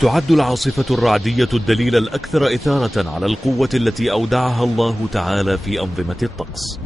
تعد العاصفة الرعدية الدليل الأكثر إثارة على القوة التي أودعها الله تعالى في أنظمة الطقس.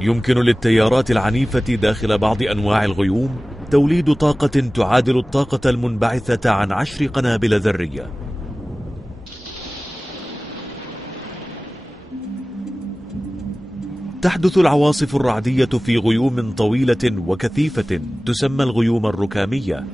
يمكن للتيارات العنيفة داخل بعض أنواع الغيوم توليد طاقة تعادل الطاقة المنبعثة عن عشر قنابل ذرية. تحدث العواصف الرعدية في غيوم طويلة وكثيفة تسمى الغيوم الركامية.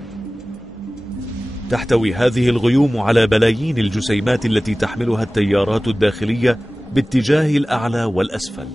تحتوي هذه الغيوم على بلايين الجسيمات التي تحملها التيارات الداخلية باتجاه الأعلى والأسفل.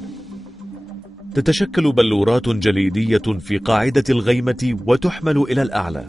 تتشكل بلورات جليدية في قاعدة الغيمة وتحمل إلى الأعلى.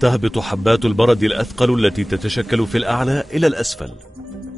تهبط حبات البرد الأثقل التي تتشكل في الأعلى إلى الأسفل.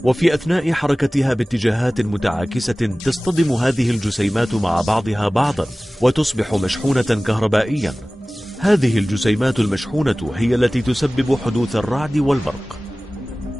وفي أثناء حركتها باتجاهات متعاكسة تصطدم هذه الجسيمات مع بعضها بعضا وتصبح مشحونة كهربائيا. هذه الجسيمات المشحونة هي التي تسبب حدوث الرعد والبرق.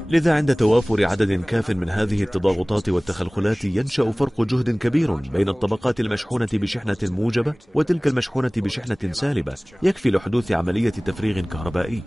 لذا عند توافر عدد كاف من هذه التضاغطات والتخلخلات ينشأ فرق جهد كبير بين الطبقات المشحونة بشحنة موجبة وتلك المشحونة بشحنة سالبة يكفي لحدوث عملية تفريغ كهربائي.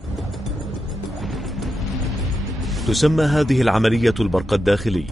تسمى هذه العملية البرق الداخلي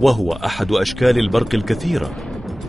وهو أحد أشكال البرق الكثيرة.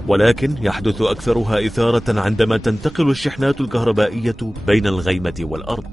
ولكن يحدث أكثرها إثارة عندما تنتقل الشحنات الكهربائية بين الغيمة والأرض.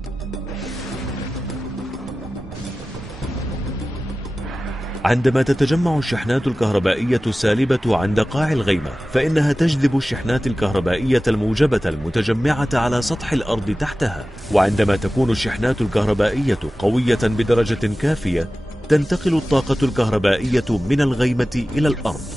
عندما تتجمع الشحنات الكهربائية السالبة عند قاع الغيمة فإنها تجذب الشحنات الكهربائية الموجبة المتجمعة على سطح الأرض تحتها. وعندما تكون الشحنات الكهربائية قوية بدرجة كافية تنتقل الطاقة الكهربائية من الغيمة إلى الأرض.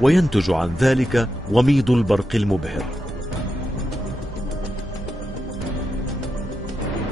وينتج عن ذلك وميض البرق المبهر.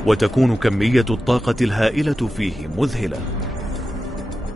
وتكون كمية الطاقة الهائلة فيه مذهلة.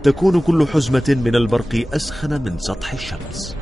تكون كل حزمة من البرق أسخن من سطح الشمس.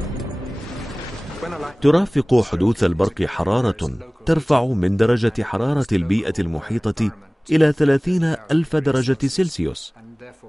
ترافق حدوث البرق حرارة ترفع من درجة حرارة البيئة المحيطة إلى 30 ألف درجة سلسيوس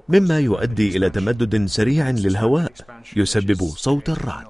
مما يؤدي إلى تمدد سريع للهواء يسبب صوت الرعد.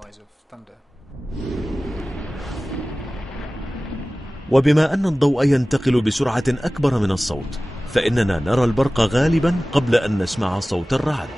وبما أن الضوء ينتقل بسرعة أكبر من الصوت فإننا نرى البرق غالبا قبل أن نسمع صوت الرعد.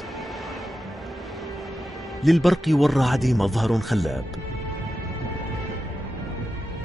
للبرق والرعد مظهر خلاب.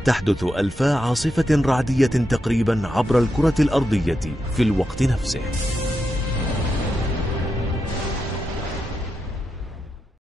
تحدث ألفا عاصفة رعدية تقريبا عبر الكرة الأرضية في الوقت نفسه.